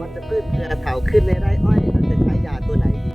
วัชพืชเครือเถาขึ้นในไร่อ้อยเราจะใช้ยาตัวไหนดี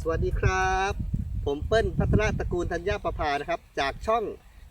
สวัสดีครับ ผมเปิ้ลพัฒนาตระกูลธัญญาประภานะครับ จากช่อง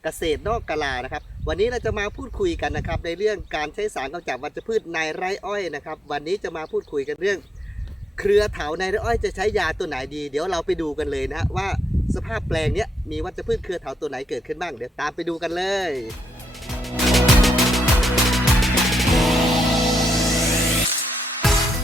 เกษตรนอกกาลานะครับ วันนี้เราจะมาพูดคุยกันนะครับในเรื่องการใช้สารกำจัดวัชพืชในไร่อ้อยนะครับวันนี้จะมาพูดคุยกันเรื่อง เครือเถาในไร่อ้อยจะใช้ยาตัวไหนดี เดี๋ยวเราไปดูกันเลยนะฮะว่าสภาพแปลงเนี้ยมีวัชพืชเครือเถาตัวไหนเกิดขึ้นบ้างเดี๋ยวตามไปดูกันเลย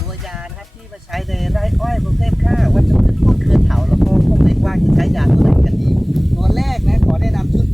ตัวยานะครับที่มาใช้ในไร่อ้อยประเภทข้าววัชพืชพวกเครือเถาแล้วก็พวกเล็กว่างจะใช้ยาตัวไหนกันดีตัวแรกนะขอแนะนำชุด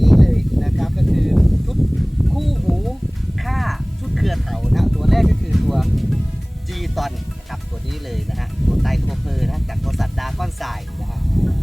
G ตอนนะครับตัวนี้เลยนะฮะตัวไตโคเพอร์นะจากบริษัทดาก้อนสายนะฮะ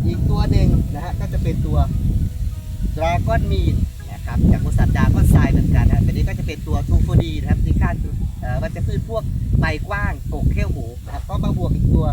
อีกตัวหนึ่งนะฮะก็จะเป็นตัวดราก้อนมีนนะครับจากบริษัทดาก้อนสายเหมือนกันนะตัวนี้ก็จะเป็นตัวทูโฟดีนะครับที่ฆ่าเอ่อวัชพืชพวกใบกว้างโกกเข้วหมูนะครับก็มาบวกอีกตัว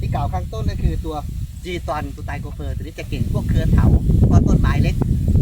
ที่กล่าวข้างต้นก็คือตัวจีตอนตัวไตโกเฟอร์ตัวนี้จะเก่งพวกเครือเถาก็ต้นไม้เล็ก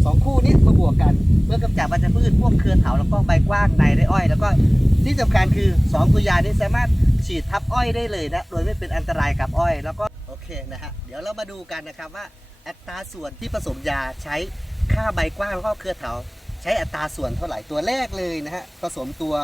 สองคู่นี้มาบวกกันเพื่อกำจัดวัชพืชพวกเครือเถาแล้วก็ใบกว้างในไร่อ้อย แล้วก็ ที่สำคัญคือสองตัวยานี้สามารถฉีดทับอ้อยได้เลยนะโดยไม่เป็นอันตรายกับอ้อย แล้วก็โอเคนะฮะเดี๋ยวเรามาดูกันนะครับว่าอัตราส่วนที่ผสมยาใช้ฆ่าใบกว้างแล้วก็เครือเถาใช้อัตราส่วนเท่าไหร่ตัวแรกเลยนะฮะผสมตัว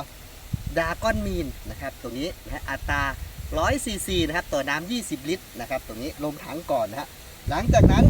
ดาก้อนมีนนะครับตรงนี้นะฮะอัตรา100ซีซีนะครับต่อน้ำ20 ลิตรนะครับตรงนี้ลงถังก่อนนะฮะหลังจากนั้น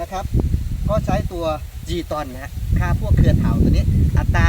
นะครับก็ใช้ตัว G ตอนนะฮะค่าพวกเครือเถาตัวนี้อัตรา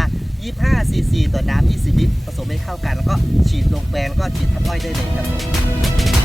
25 ซีซีต่อน้ำ20 ลิตร ผสมให้เข้ากัน แล้วก็ฉีดลงแปลงแล้วก็ฉีดทับอ้อยได้เลยครับผม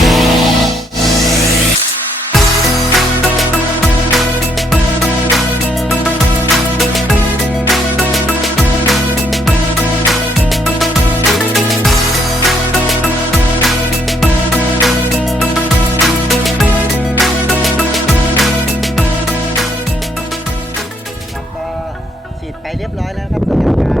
ฉีดไปเรียบร้อยแล้วครับสำหรับการ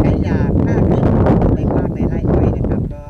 ใช้ยาฆ่าเครือในภาคในไร่อ้อยนะครับ ก็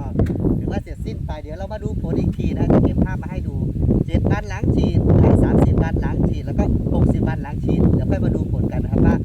ถือว่าเสร็จสิ้นไปเดี๋ยวเรามาดูผลอีกทีนะจะเก็บภาพมาให้ดู7วันหลังฉีดให้30วันหลังฉีดแล้วก็60วันหลังฉีดเดี๋ยวค่อยมาดูผลกันนะครับว่า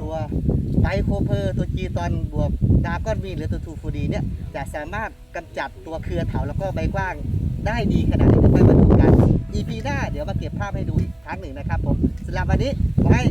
ตัวไตโคเพอร์ตัวจีตอนบวกดาก้อนมีหรือตัวทูฟูดีเนี่ยจะสามารถกำจัดตัวเครือเถาแล้วก็ใบกว้างได้ดีขนาดไหนเดี๋ยวค่อยมาดูกัน EP หน้าเดี๋ยวมาเก็บภาพให้ดูอีกครั้งหนึ่งนะครับผมสำหรับวันนี้ขอให้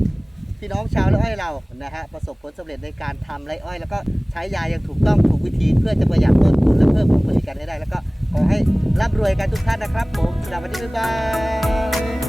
พี่น้องชาวไร่อ้อยเรานะฮะประสบผลสำเร็จในการทำไร่อ้อย แล้วก็ใช้ยาอย่างถูกต้องถูกวิธีเพื่อจะประหยัดต้นทุนและเพิ่มผลผลิตกันให้ได้ แล้วก็ขอให้ร่ำรวยกันทุกท่านนะครับ ผมสำหรับวันนี้บ๊ายบาย